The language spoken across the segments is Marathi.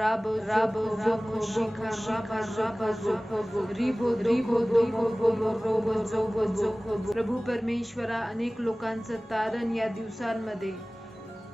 rabo rabo राबो शिखा राबा राबा जोखोबो रिबो रिबो रिबो बोबो रोबो जोबो जोखोबो प्रभू परमेश्वरा अनेक लोकांचं तारण या दिवसांमध्ये.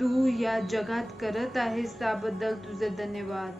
तू या जगात करत आहेस त्याबद्दल तुझे धन्यवाद.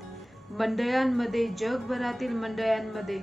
मंडळांमध्ये जगभरातील मंडळांमध्ये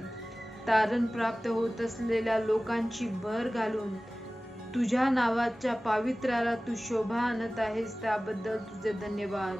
तारण प्राप्त होत असलेल्या लोकांची भर घालून तुझ्या नावाच्या पावित्र्याला तू शोभा आणत आहेस त्याबद्दल तुझे धन्यवाद.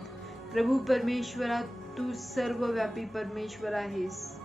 प्रभू परमेश्वरा तू सर्वव्यापी परमेश्वर आहेस.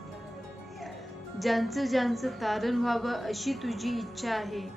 ज्यांचं ज्यांचं तारण व्हावं अशी तुझी इच्छा आहे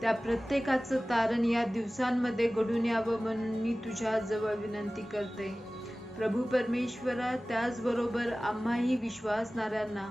त्या प्रत्येकाचं तारण या दिवसांमध्ये घडून यावं म्हणून मी तुझ्या जवळ विनंती करते. प्रभू परमेश्वरा त्याचबरोबर आम्हाही विश्वासणाऱ्यांना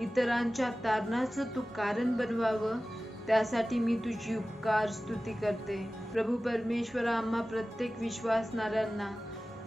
इतरांच्या तारणाचं तू कारण बनवावं त्यासाठी मी तुझी उपकार स्तुती करते. प्रभू परमेश्वरा आम्हा प्रत्येक विश्वासणाऱ्यांना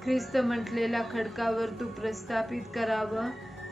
ख्रिस्त म्हटलेल्या खडकावर तू प्रस्थापित करावं.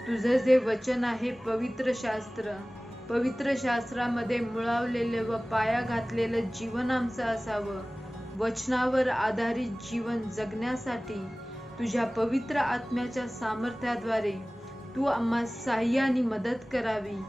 तुझं जे वचन आहे पवित्र शास्त्र. पवित्र शास्त्रामध्ये मुळावलेले व पाया घातलेलं जीवन आमचं असावं. वचनावर आधारित जीवन जगण्यासाठी तुझ्या पवित्र आत्म्याच्या सामर्थ्याद्वारे तू आम्हा साह्य आणि मदत करावी.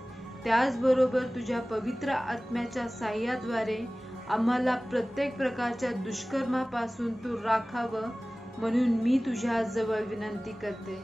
त्याचबरोबर तुझ्या पवित्र आत्म्याच्या साह्याद्वारे आम्हाला प्रत्येक प्रकारच्या दुष्कर्मापासून तू राखावं. म्हणून मी तुझ्या जवळ विनंती करते.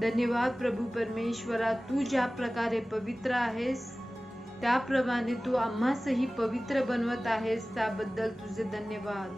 धन्यवाद प्रभू परमेश्वरा तू ज्या प्रकारे पवित्र आहेस त्याप्रमाणे तू आम्हासही पवित्र बनवत आहेस त्याबद्दल तुझे धन्यवाद.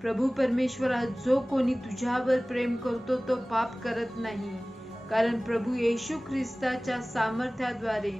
प्रभू परमेश्वरा जो कोणी तुझ्यावर प्रेम करतो तो पाप करत नाही. कारण प्रभू येशू ख्रिस्ताच्या सामर्थ्याद्वारे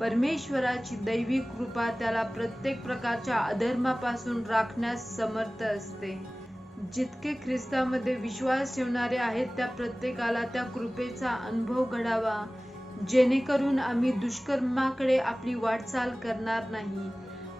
परमेश्वराची दैवी कृपा त्याला प्रत्येक प्रकारच्या अधर्मापासून राखण्यास समर्थ असते. जितके ख्रिस्तामध्ये विश्वास ठेवणारे आहेत त्या प्रत्येकाला त्या कृपेचा अनुभव घडावा. जेणेकरून आम्ही दुष्कर्माकडे आपली वाटचाल करणार नाही.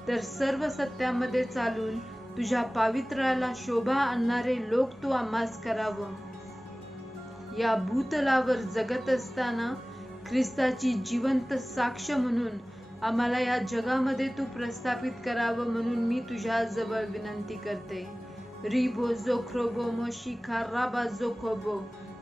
तर सर्व सत्यामध्ये चालून तुझ्या पावित्र्याला शोभा आणणारे लोक तू आम्हास करावं. या भूतलावर जगत असताना ख्रिस्ताची जिवंत साक्ष म्हणून आम्हाला या जगामध्ये तू प्रस्थापित करावं म्हणून मी तुझ्या जवळ विनंती करते. रिबो जोख्रोबो मोशिखा राबा जोखोबो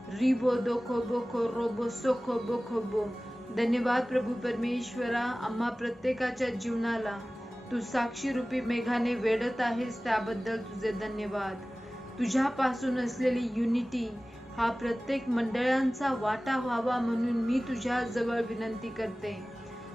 रिबो दोखोबो खोरोबो सोखोबो खोबो धन्यवाद प्रभू परमेश्वरा आम्हा प्रत्येकाच्या जीवनाला. तू साक्षी रूपी मेघाने वेढत आहेस त्याबद्दल तुझे धन्यवाद. तुझ्यापासून असलेली युनिटी हा प्रत्येक मंडळांचा वाटा व्हावा म्हणून मी तुझ्याजवळ विनंती करते.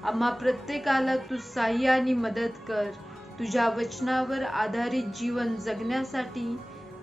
आम्हा प्रत्येकाला तू साह्य आणि मदत कर. तुझ्या वचनावर आधारित जीवन जगण्यासाठी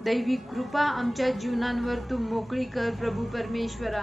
दैवी कृपा आमच्या जीवनांवर तू मोकळी कर प्रभू परमेश्वरा.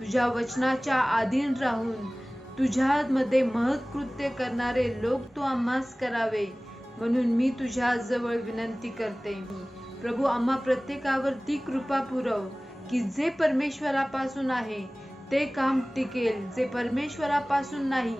तुझ्या वचनाच्या अधीन राहून तुझ्यामध्ये महत्कृत्य करणारे लोक तू आम्हास करावे म्हणून मी तुझ्याजवळ विनंती करते. प्रभू आम्हा प्रत्येकावर ती कृपा पुरव की जे परमेश्वरापासून आहे ते काम टिकेल. जे परमेश्वरापासून नाही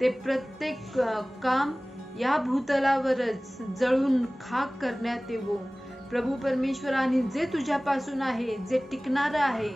ते प्रत्येक काम या भूतलावरच जळून खाक करण्यात येवो. प्रभू परमेश्वर आणि जे तुझ्यापासून आहे जे टिकणार आहे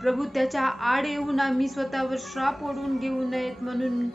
प्रभू त्याच्या आड येऊन आम्ही स्वतःवर श्राप ओढून घेऊ नयेत म्हणून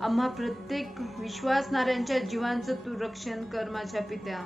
आम्हा प्रत्येक विश्वासणाऱ्यांच्या जीवांचं तू रक्षण कर माझ्या पित्या.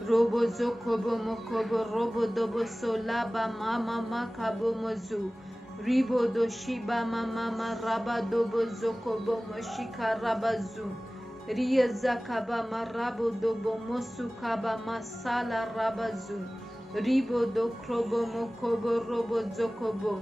रोबो जो खोबो मोखोबो रोबो दोबो सोला बा मा मा मा खाबो मजू. रिबो दो शिबा मा मा मा राबा दोबो जो खोबो मशिखा राबा जू रियजा खाबा मा राबो दोबो मोसू खाबा साला राबा जू रिबो दो रोबो जो खोबो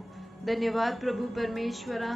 धन्यवाद प्रभू परमेश्वरा.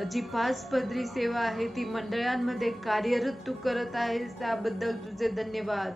जी पाच पदरी सेवा आहे ती मंडळांमध्ये कार्यरत तू करत आहेस त्याबद्दल तुझे धन्यवाद.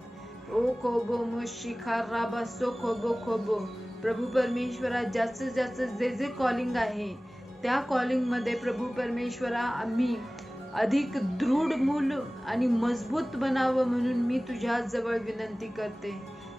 ओ खोबो मो शिखा राबा सो खोबो खोबो प्रभू परमेश्वरा जास्तीत जास्त जे जे कॉलिंग आहे त्या कॉलिंगमध्ये प्रभू परमेश्वरा आम्ही अधिक दृढ मूल आणि मजबूत बनावं म्हणून मी तुझ्या जवळ विनंती करते.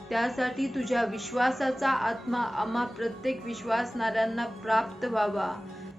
त्यासाठी तुझ्या विश्वासाचा आत्मा आम्हा प्रत्येक विश्वासणाऱ्यांना प्राप्त व्हावा.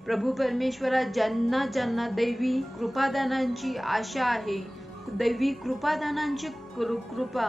प्रभू परमेश्वरा ज्यांना ज्यांना दैवी कृपादानांची आशा आहे दैवी कृपादानांची कृपा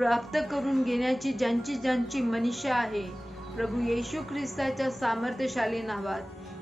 प्राप्त करून घेण्याची ज्यांची ज्यांची मनीषा आहे प्रभू येशू ख्रिस्ताच्या सामर्थ्यशाली नावात.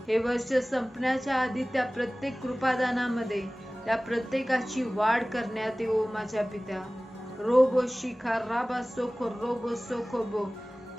हे वर्ष संपण्याच्या आधी त्या प्रत्येक कृपादानामध्ये त्या प्रत्येकाची वाढ करण्यात येऊ माझ्या पित्या. रोबो शिखा राबा सोखो रोबो सोखोबो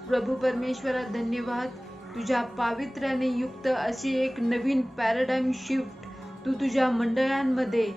प्रभू परमेश्वरा धन्यवाद. तुझ्या पावित्र्याने युक्त अशी एक नवीन पॅराडाईम शिफ्ट तू तुझ्या मंडळांमध्ये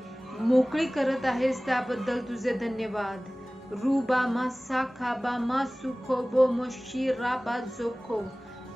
मोकळी करत आहेस त्याबद्दल तुझे धन्यवाद. Ruba मा साखा बा मा सुखो बो मो शिरा बा जोखो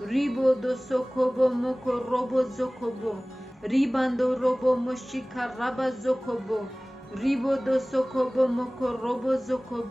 रिबो दो सोखो बो मोको रोबो robo बो रिबांदो रोबो मो शिखा राबा रिबो दो रोबो जोखो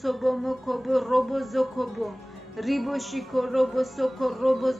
सोबो मोको बो रोबो जोखो बो रिबो शिखो रोबो सोखो रोबो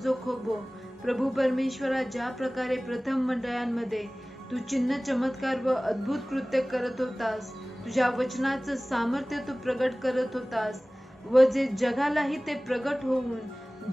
प्रभू परमेश्वरा ज्या प्रकारे प्रथम मंडळांमध्ये तू चिन्ह चमत्कार व अद्भुत कृत्य करत होतास तुझ्या वचनाचं सामर्थ्य तू प्रगट करत होतास. व जे जगालाही ते प्रगट होऊन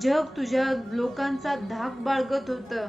जग तुझ्या लोकांचा धाक बाळगत होतं.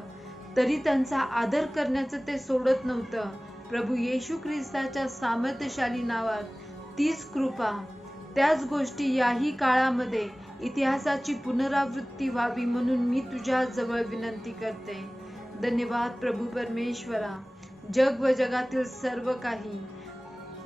तरी त्यांचा आदर करण्याचं ते सोडत नव्हतं. प्रभू येशू ख्रिस्ताच्या सामर्थ्यशाली नावात तीच कृपा. त्याच गोष्टी याही काळामध्ये इतिहासाची पुनरावृत्ती व्हावी म्हणून मी तुझ्या जवळ विनंती करते. धन्यवाद प्रभू परमेश्वरा. जग व जगातील सर्व काही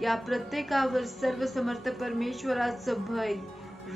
या प्रत्येकावर सर्व समर्थ परमेश्वराचं भय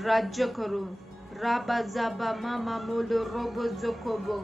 राज्य करू राबा जाबा मामा मोलो रोबो जोखोबो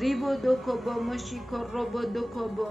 रिबो दोखोबो मशिखो रोबो दोखोबो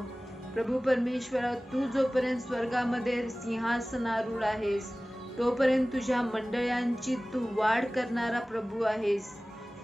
प्रभू परमेश्वरा तू जोपर्यंत स्वर्गामध्ये सिंहासनारूढ आहेस तोपर्यंत तुझ्या मंडळांची तू वाढ करणारा प्रभू आहेस.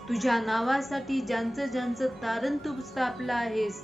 तुझ्या नावासाठी ज्यांचं ज्यांचं तारण तू स्थापलं आहेस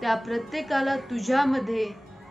त्या प्रत्येकाला तुझ्यामध्ये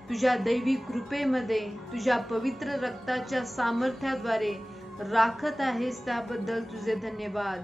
तुझ्या दैवी कृपेमध्ये तुझ्या पवित्र रक्ताच्या सामर्थ्याद्वारे राखत आहेस त्याबद्दल तुझे धन्यवाद.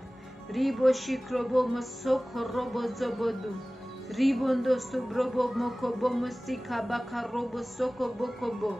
रिबो शिक्रोबो मसो खोरोबो जोबोदू. रिबोंदो सुब्रोबो मोकोबो मुसिखा बाखा रोबो सोको खोबो.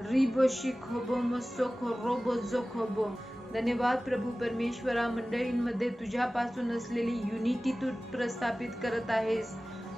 रिबो शिखोबो मसोखो रोबो जोखोबो. धन्यवाद प्रभू परमेश्वरा मंडळींमध्ये तुझ्यापासून असलेली युनिटी तू प्रस्थापित करत आहेस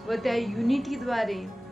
व त्या युनिटीद्वारे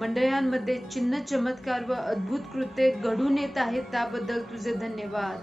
मंडळांमध्ये चिन्ह चमत्कार व अद्भुत कृत्ये घडून येत आहेत त्याबद्दल तुझे धन्यवाद.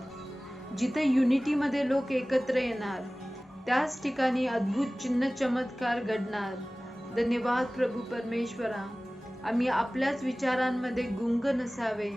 जिथे युनिटीमध्ये लोक एकत्र येणार त्याच ठिकाणी अद्भुत चिन्ह चमत्कार घडणार. धन्यवाद प्रभू परमेश्वरा. आम्ही आपल्याच विचारांमध्ये गुंग नसावे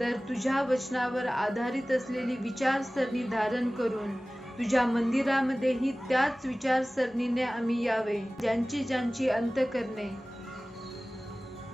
तर तुझ्या वचनावर आधारित असलेली विचारसरणी धारण करून तुझ्या मंदिरामध्येही त्याच विचारसरणीने आम्ही यावे ज्यांची ज्यांची अंत करणे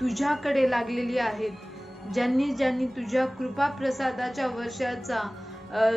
तुझ्याकडे लागलेली आहेत. ज्यांनी ज्यांनी तुझ्या कृपा प्रसादाच्या वर्षाचा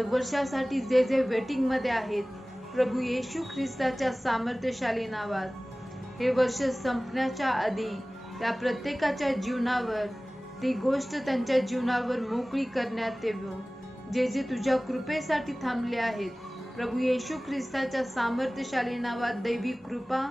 वर्षासाठी जे जे वेटिंगमध्ये आहेत प्रभू येशू ख्रिस्ताच्या सामर्थ्यशाली नावात. हे वर्ष संपण्याच्या आधी त्या प्रत्येकाच्या जीवनावर ती गोष्ट त्यांच्या जीवनावर मोकळी करण्यात येवो. जे जे तुझ्या कृपेसाठी थांबले आहेत प्रभू येशू ख्रिस्ताच्या सामर्थ्यशाली नावात दैवी कृपा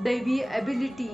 दैवी ॲबिलिटी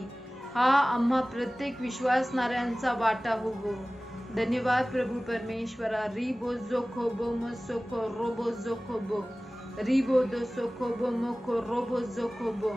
हा आम्हा प्रत्येक विश्वासणाऱ्यांचा वाटा होवो धन्यवाद प्रभू परमेश्वरा. रिबो जोखो बो म सोखो रोबो जोखो बो रिबो दो सोखो बो मोखो रोबो जोखो बो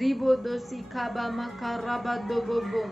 रिबो दो सिखा बा मखा राबा दो बो बो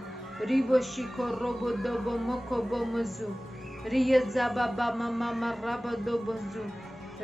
रिबो शिखो रोबो दो बो मोखो बो मजू रिय जाबा बा मामा मा राबा दो बजू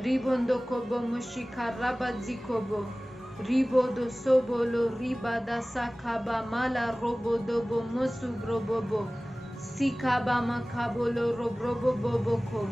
रिबोंदो को बो मुशिखा राबा जिको बो रिबो दो सोबोलो रिबा दा साखाबा माला बो मोसु ब्रोबो बो सिखाबा मा खाबोलो रोब्रोबो बोबो खो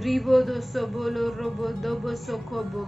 रिबो दो सोबोलो रोबो दो बो सोखो बो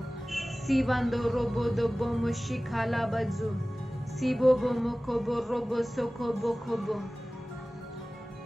सिबांदो रोबो दो बो मुशिखाला बाजू सिबो बो मोखो बो रोबो सोखो बो खो बो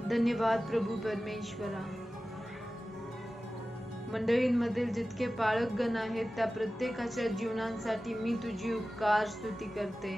धन्यवाद प्रभू परमेश्वरा मंडळींमधील जितके पाळकगण आहेत त्या प्रत्येकाच्या जीवनांसाठी मी तुझी उपकार स्तुती करते.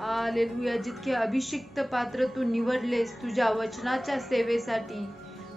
आलेलुया जितके अभिषिक्त पात्र तू निवडलेस तुझ्या वचनाच्या सेवेसाठी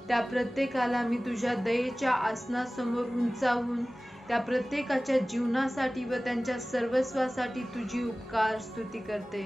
त्या प्रत्येकाला मी तुझ्या दयेच्या आसनासमोर उंचावून त्या प्रत्येकाच्या जीवनासाठी व त्यांच्या सर्वस्वासाठी तुझी उपकार स्तुती करते.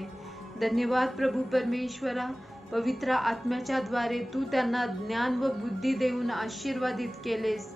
धन्यवाद प्रभू परमेश्वरा. पवित्र आत्म्याच्या द्वारे तू त्यांना ज्ञान व बुद्धी देऊन आशीर्वादित केलेस.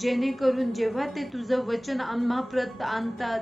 जेणेकरून जेव्हा ते तुझं वचन आम्हाप्रत आणतात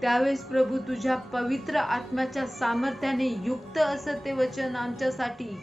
त्यावेळेस प्रभू तुझ्या पवित्र आत्म्याच्या सामर्थ्याने युक्त असं ते वचन आमच्यासाठी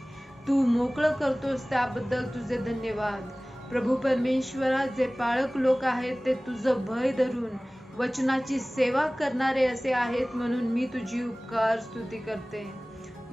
तू मोकळं करतोस त्याबद्दल तुझे धन्यवाद. प्रभू परमेश्वरा जे पाळक लोक आहेत ते तुझं भय धरून वचनाची सेवा करणारे असे आहेत म्हणून मी तुझी उपकार स्तुती करते.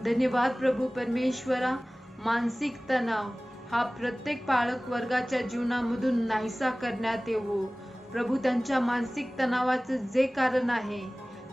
धन्यवाद प्रभू परमेश्वरा. मानसिक तणाव. हा प्रत्येक पालक वर्गाच्या जीवनामधून नाहीसा करण्यात येवो. प्रभू त्यांच्या मानसिक तणावाचं जे कारण आहे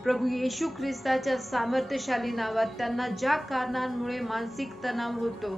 प्रभू येशू ख्रिस्ताच्या सामर्थ्यशाली नावात त्यांना ज्या कारणांमुळे मानसिक तणाव होतो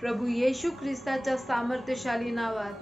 प्रभू येशू ख्रिस्ताच्या सामर्थ्यशाली नावात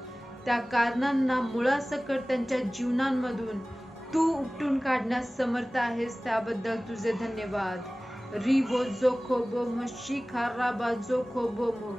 त्या कारणांना मुळासकट त्यांच्या जीवनांमधून तू उपटून काढण्यास समर्थ आहेस त्याबद्दल तुझे धन्यवाद. रिवो जो खोबो मो शिखाराबा जो खोबो मो.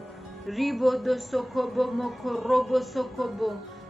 रिबो दो सोखोबो मोखो रोबो सोखोबो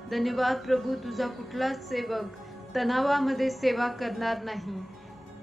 धन्यवाद प्रभू तुझा कुठलाच सेवक तणावामध्ये सेवा करणार नाही.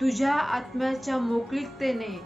तुझ्या आत्म्याच्या मोकळीकतेने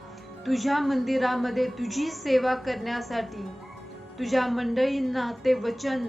तुझ्या मंदिरामध्ये तुझी सेवा करण्यासाठी तुझ्या मंडळींना ते वचन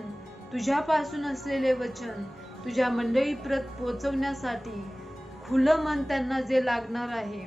तुझ्यापासून असलेले वचन तुझ्या मंडळीप्रत पोचवण्यासाठी खुलं मन त्यांना जे लागणार आहे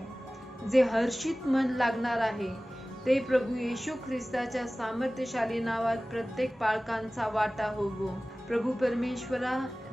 जे हर्षित मन लागणार आहे ते प्रभू येशू ख्रिस्ताच्या सामर्थ्यशाली नावात प्रत्येक पालकांचा वाटा होवो प्रभू परमेश्वरा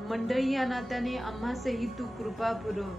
मंडळी या नात्याने आम्हासही तू कृपा पुरव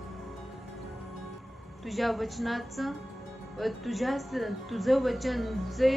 तुझ्या वचनाचं तुझ्या तुझं वचन जे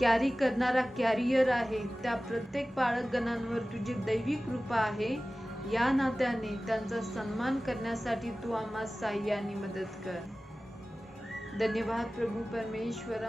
कॅरी करणारा कॅरियर आहे त्या प्रत्येक पाळकगणांवर तुझी दैवी कृपा आहे. या नात्याने त्यांचा सन्मान करण्यासाठी तू आम्हा साह्याने मदत कर. धन्यवाद प्रभू परमेश्वरा.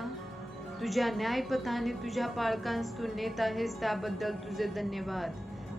तुझ्या न्यायपथाने तुझ्या पालकांस तू नेत आहेस त्याबद्दल तुझे धन्यवाद.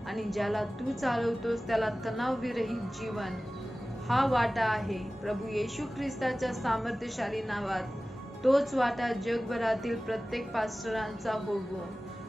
आणि ज्याला तू चालवतोस त्याला तणावविरहित जीवन. हा वाटा आहे प्रभू येशू ख्रिस्ताच्या सामर्थ्यशाली नावात. तोच वाटा जगभरातील प्रत्येक पास्टरांचा होवो.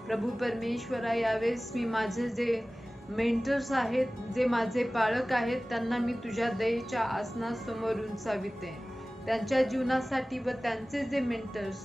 प्रभू परमेश्वरा यावेळेस मी माझे जे मेंटर्स आहेत जे माझे पालक आहेत त्यांना मी तुझ्या दयेच्या आसनासमोर उंचाविते त्यांच्या जीवनासाठी व त्यांचे जे मेंटर्स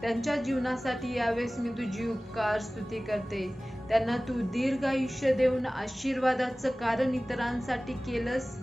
त्यांच्या जीवनासाठी यावेळेस मी तुझी उपकार स्तुती करते. त्यांना तू दीर्घ आयुष्य देऊन आशीर्वादाचं कारण इतरांसाठी केलंस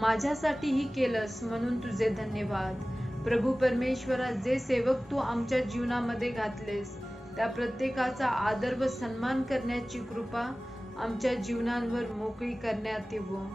माझ्यासाठीही केलंस म्हणून तुझे धन्यवाद. प्रभू परमेश्वरा जे सेवक तू आमच्या जीवनामध्ये घातलेस त्या प्रत्येकाचा आदर व सन्मान करण्याची कृपा आमच्या जीवनांवर मोकळी करण्यात येवो.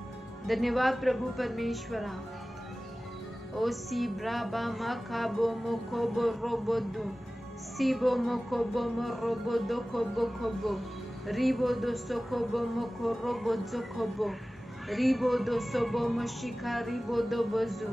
धन्यवाद प्रभू परमेश्वरा. Osi braba makabo mokobo robodo. Sibo mokobo morobodo kobo kobo. मो खोबो मो रोबो दो खोबो खोबो रिबो दो सो खोबो मो खो खोबो रिबो दो रिबो दो बजू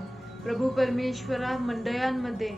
प्रभू परमेश्वरा मंडळांमध्ये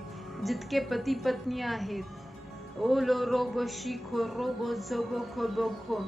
जितके पती पत्नी आहेत ओ लो रोबो शिखो रोबो जोबो खोबो खो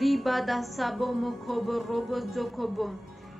रिबा दा साबो मो रोबो जो खोबो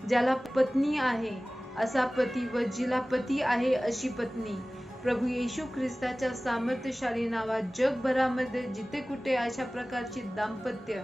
ज्याला पत्नी आहे असा पती व जिला पती आहे अशी पत्नी. प्रभू येशू ख्रिस्ताच्या सामर्थ्यशाली नावात जगभरामध्ये जिथे कुठे अशा प्रकारची दाम्पत्य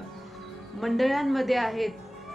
मंडळांमध्ये आहेत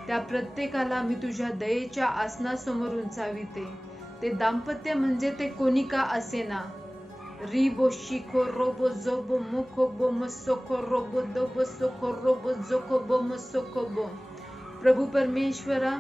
त्या प्रत्येकाला मी तुझ्या दयेच्या आसनासमोर उंचाविते ते दाम्पत्य म्हणजे ते कोणी का असेना? रिबो शिखो रोबो जोबो मुखो मसोखो रोबो दोबो सोखो रोबो जोखो बो मसोखो बो. प्रभू परमेश्वरा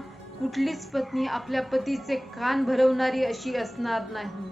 कुठलीच पत्नी आपल्या पतीचे कान भरवणारी अशी असणार नाही.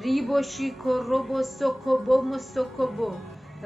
रिबो शिखो रोबो सोखो बो मसोखो बो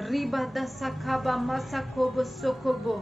रिबा दा खाबा मासा मासाखो बो सोखो बो.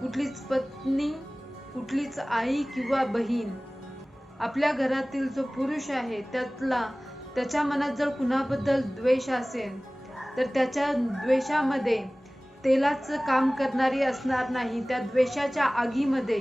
कुठलीच पत्नी कुठलीच आई किंवा बहीण. आपल्या घरातील जो पुरुष आहे त्यातला त्याच्या मनात जर कुणाबद्दल द्वेष असेल तर त्याच्या द्वेषामध्ये तेलाचं काम करणारी असणार नाही. त्या द्वेषाच्या आगीमध्ये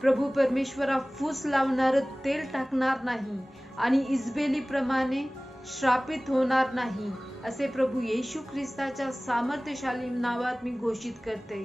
प्रभू परमेश्वरा फूस लावणार तेल टाकणार नाही आणि इजबेलीप्रमाणे श्रापित होणार नाही असे प्रभू येशू ख्रिस्ताच्या सामर्थ्यशाली नावात मी घोषित करते.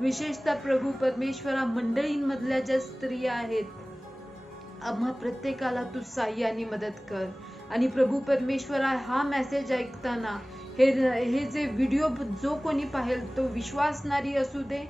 विशेषतः प्रभू परमेश्वरा मंडळींमधल्या ज्या स्त्रिया आहेत आम्हा प्रत्येकाला तू साह्याने मदत कर. आणि प्रभू परमेश्वरा हा मेसेज ऐकताना हे हे जे व्हिडिओ जो कोणी पाहेल तो विश्वासणारी असू दे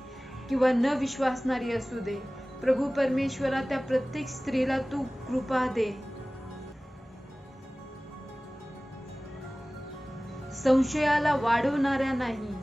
किंवा न विश्वासणारी असू दे प्रभू परमेश्वरा त्या प्रत्येक स्त्रीला तू कृपा दे. संशयाला वाढवणाऱ्या नाही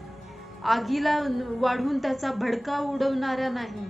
आगीला वाढवून त्याचा भडका उडवणाऱ्या नाही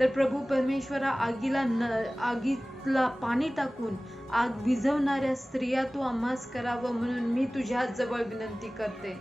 तर प्रभू परमेश्वरा आगीला न आगीतला पाणी टाकून आग विझवणाऱ्या स्त्रिया तू आम्हास करावं म्हणून मी तुझ्या जवळ विनंती करते.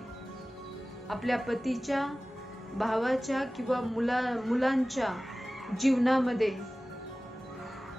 आपल्या पतीच्या भावाच्या किंवा मुला मुलांच्या जीवनामध्ये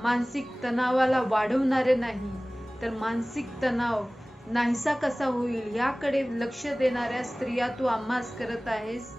मानसिक तणावाला वाढवणारे नाही तर मानसिक तणाव नाहीसा कसा होईल याकडे लक्ष देणाऱ्या स्त्रिया तू आम्हास करत आहेस.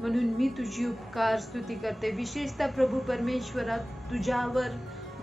म्हणून मी तुझी उपकार स्तुती करते. विशेषतः प्रभू परमेश्वरा तुझ्यावर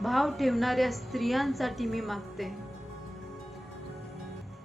भाव ठेवणाऱ्या स्त्रियांसाठी मी मागते.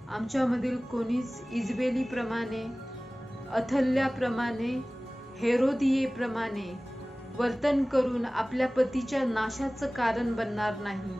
आमच्यामधील कोणीच इजबेलीप्रमाणे अथल्याप्रमाणे हेरोदियेप्रमाणे वर्तन करून आपल्या पतीच्या नाशाचं कारण बनणार नाही.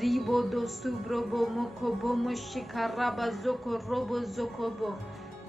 रिबो दोस्तु ब्रोबो मोखोबो शिखारा बाजो रोबो जोखोबो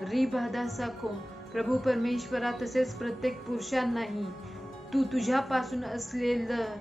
री साखो प्रभू परमेश्वरा तसेच प्रत्येक पुरुषांनाही तू तुझ्यापासून असलेलं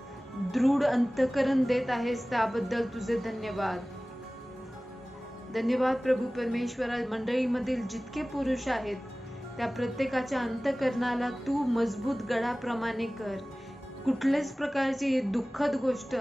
दृढ अंतकरण देत आहेस त्याबद्दल तुझे धन्यवाद. धन्यवाद प्रभू परमेश्वरा. मंडळीमधील जितके पुरुष आहेत त्या प्रत्येकाच्या अंतकरणाला तू मजबूत गडाप्रमाणे कर. कुठल्याच प्रकारची दुःखद गोष्ट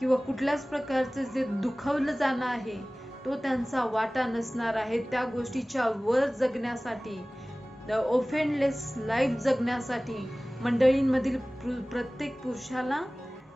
किंवा कुठल्याच प्रकारचं जे दुखवलं जाणं आहे तो त्यांचा वाटा नसणार आहे. त्या गोष्टीच्या वर जगण्यासाठी ओफेंडलेस लाईफ जगण्यासाठी मंडळींमधील प्रत्येक पुरुषाला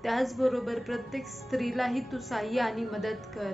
त्याचबरोबर प्रत्येक स्त्रीलाही तू साह्य आणि मदत कर.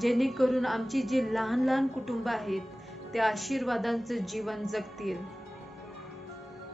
जेणेकरून आमची जी लहान लहान कुटुंब आहेत ते आशीर्वादांचं जीवन जगतील.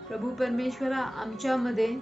प्रभू परमेश्वरा आमच्यामध्ये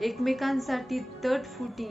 एकमेकांसाठी तटफुटी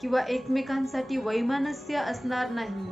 किंवा एकमेकांसाठी वैमानस्य असणार नाही.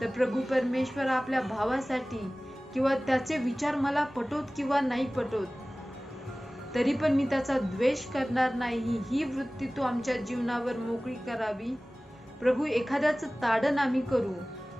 तर प्रभू परमेश्वर आपल्या भावासाठी किंवा त्याचे विचार मला पटोत किंवा नाही पटोत तरी पण मी त्याचा द्वेष करणार नाही. ही वृत्ती तू आमच्या जीवनावर मोकळी करावी. प्रभू एखाद्याचं ताडण आम्ही करू.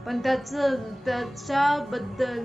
पण त्याचं त्याच्याबद्दल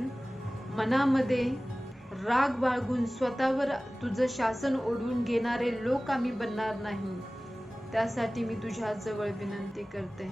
मनामध्ये राग बाळगून स्वतःवर तुझं शासन ओढून घेणारे लोक आम्ही बनणार नाही. त्यासाठी मी तुझ्याजवळ विनंती करते.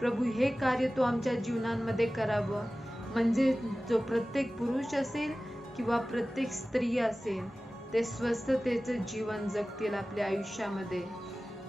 प्रभू हे कार्य तू आमच्या जीवनांमध्ये करावं. म्हणजे जो प्रत्येक पुरुष असेल किंवा प्रत्येक स्त्री असेल ते स्वस्थतेचं जीवन जगतील आपल्या आयुष्यामध्ये.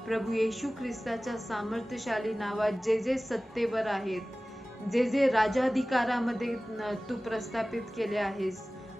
प्रभू येशू ख्रिस्ताच्या सामर्थ्यशाली नावात जे जे सत्तेवर आहेत जे जे राजाधिकारामध्ये तू प्रस्थापित केले आहेस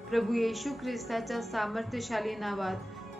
प्रभू येशू ख्रिस्ताच्या सामर्थ्यशाली नावात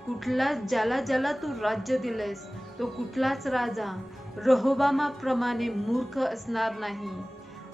कुठला ज्याला ज्याला तू राज्य दिलंस तो कुठलाच राजा रहोबामाप्रमाणे मूर्ख असणार नाही.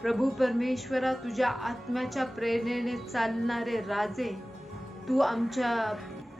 प्रभू परमेश्वरा तुझ्या आत्म्याच्या प्रेरणेने चालणारे राजे तू आमच्या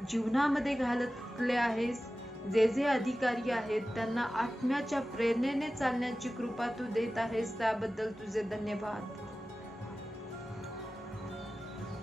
जीवनामध्ये घालतले आहेस जे जे अधिकारी आहेत त्यांना आत्म्याच्या प्रेरणेने चालण्याची कृपा तू देत आहेस त्याबद्दल तुझे धन्यवाद.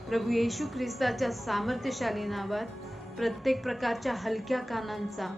प्रभू येशू ख्रिस्ताच्या सामर्थ्यशाली नावात प्रत्येक प्रकारच्या हलक्या कानांचा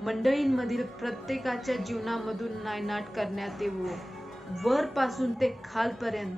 मंडळींमधील प्रत्येकाच्या जीवनामधून नायनाट करण्यात येवो. वर पासून ते खालपर्यंत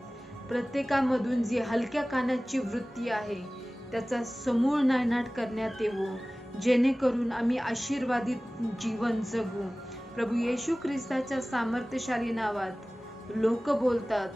प्रत्येकामधून जी हलक्या कानाची वृत्ती आहे त्याचा समूळ नायनाट करण्यात येवो. जेणेकरून आम्ही आशीर्वादित जीवन जगू. प्रभू येशू ख्रिस्ताच्या सामर्थ्यशाली नावात लोक बोलतात.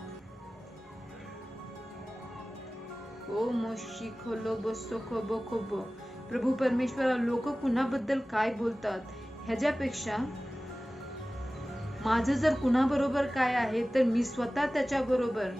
ओ मोशी खोलो बसो खोबो खोबो प्रभू परमेश्वरा लोक कुणाबद्दल काय बोलतात? ह्याच्यापेक्षा माझं जर कुणाबरोबर काय आहे तर मी स्वतः त्याच्याबरोबर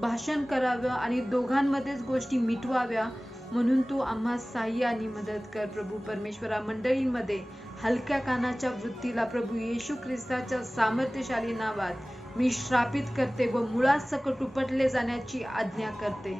भाषण करावं आणि दोघांमध्येच गोष्टी मिटवाव्या म्हणून तू आम्हा साह्य आणि मदत कर प्रभू परमेश्वरा. मंडळींमध्ये हलक्या कानाच्या वृत्तीला प्रभू येशू ख्रिस्ताच्या सामर्थ्यशाली नावात मी श्रापित करते व मुळात सकट उपटले जाण्याची आज्ञा करते.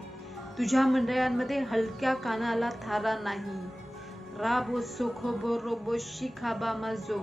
तुझ्या मंडळांमध्ये हलक्या कानाला थारा नाही. राबो सोखोबो रोबो शिखाबा माजो.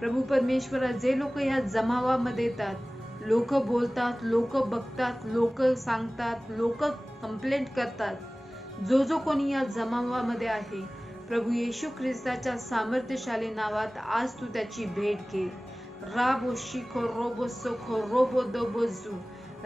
प्रभू परमेश्वरा जे लोक या जमावामध्ये येतात लोक बोलतात लोक बघतात लोक सांगतात लोक कंप्लेंट करतात जो जो कोणी या जमावामध्ये आहे प्रभू येशू ख्रिस्ताच्या सामर्थ्यशाली नावात आज तू त्याची भेट घे. राबो शिखो रोबो सोखो रोबो दोबो जू.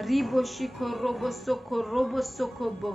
रिबो शिखो रोबो सोखो रोबो सोखो बो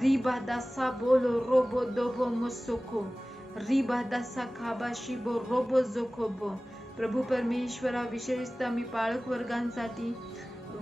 रिबा दासा बोलो रोबो दोबो रि रिबा दासा खाबा शिबो रोबो जोखो बो प्रभू परमेश्वरा विशेषतः मी पाळक वर्गांसाठी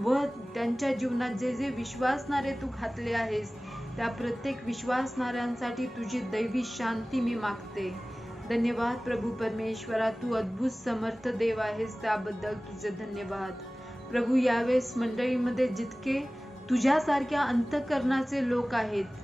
व त्यांच्या जीवनात जे जे विश्वासणारे तू घातले आहेस त्या प्रत्येक विश्वासणाऱ्यांसाठी तुझी दैवी शांती मी मागते. धन्यवाद प्रभू परमेश्वरा तू अद्भुत समर्थ देव आहेस त्याबद्दल तुझे धन्यवाद. प्रभू यावेळेस मंडळीमध्ये जितके तुझ्यासारख्या अंतकरणाचे लोक आहेत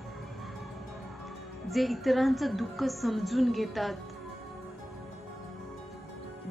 जे इतरांचं दुःख समजून घेतात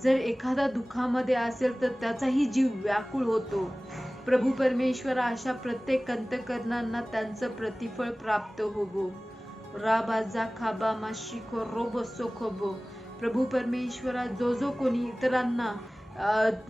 जर एखादा दुःखामध्ये असेल तर त्याचाही जीव व्याकुळ होतो. प्रभू परमेश्वर अशा प्रत्येक कंतकरणांना त्यांचं प्रतिफळ प्राप्त होवो. राबाजा खाबा माशिको रोबो सोखोबो. प्रभू परमेश्वरा जो जो कोणी इतरांना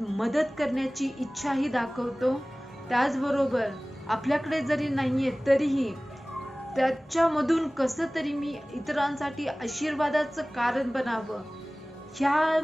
मदत करण्याची इच्छाही दाखवतो त्याचबरोबर आपल्याकडे जरी नाहीये तरीही त्याच्यामधून कसं तरी मी इतरांसाठी आशीर्वादाचं कारण बनावं? ह्या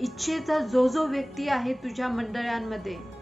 इच्छेचा जो जो व्यक्ती आहे तुझ्या मंडळांमध्ये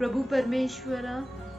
प्रभू परमेश्वर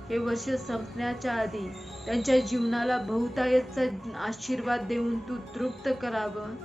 हे वर्ष संपण्याच्या आधी त्यांच्या जीवनाला बहुतायतचा आशीर्वाद देऊन तू तृप्त करावं.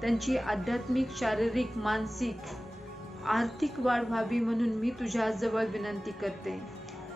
त्यांची आध्यात्मिक शारीरिक मानसिक आर्थिक वाढ व्हावी म्हणून मी तुझ्याजवळ विनंती करते.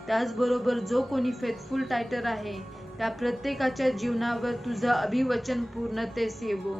त्याचबरोबर जो कोणी फेथफुल टायटर आहे त्या प्रत्येकाच्या जीवनावर तुझं अभिवचन पूर्णतेस येवो.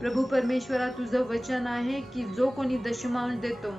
प्रभू परमेश्वरा तुझं वचन आहे की जो कोणी दशमांश देतो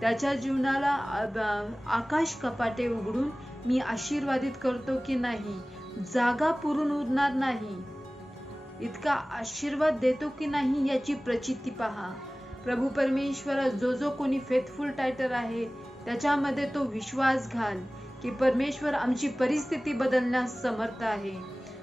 त्याच्या जीवनाला आकाश कपाटे उघडून मी आशीर्वादित करतो की नाही? जागा पुरून उरणार नाही. इतका आशीर्वाद देतो की नाही याची प्रचिती पहा. प्रभू परमेश्वर जो जो कोणी फेथफुल टायटर आहे त्याच्यामध्ये तो विश्वास घाल की परमेश्वर आमची परिस्थिती बदलण्यास समर्थ आहे.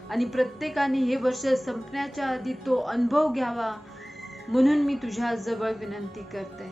आणि प्रत्येकाने हे वर्ष संपण्याच्या आधी तो अनुभव घ्यावा म्हणून मी तुझ्या जवळ विनंती करते.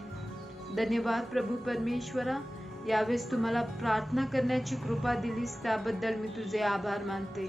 धन्यवाद प्रभू परमेश्वरा. यावेळेस तुम्हाला प्रार्थना करण्याची कृपा दिलीस त्याबद्दल मी तुझे आभार मानते.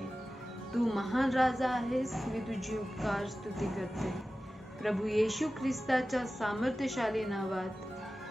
तू महान राजा आहेस मी तुझी उपकार स्तुती करते. प्रभू येशू ख्रिस्ताच्या सामर्थ्यशाली नावात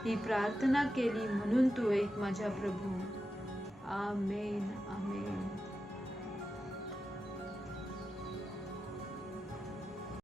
ही प्रार्थना केली म्हणून तू एक माझ्या प्रभू. आमेन आमेन.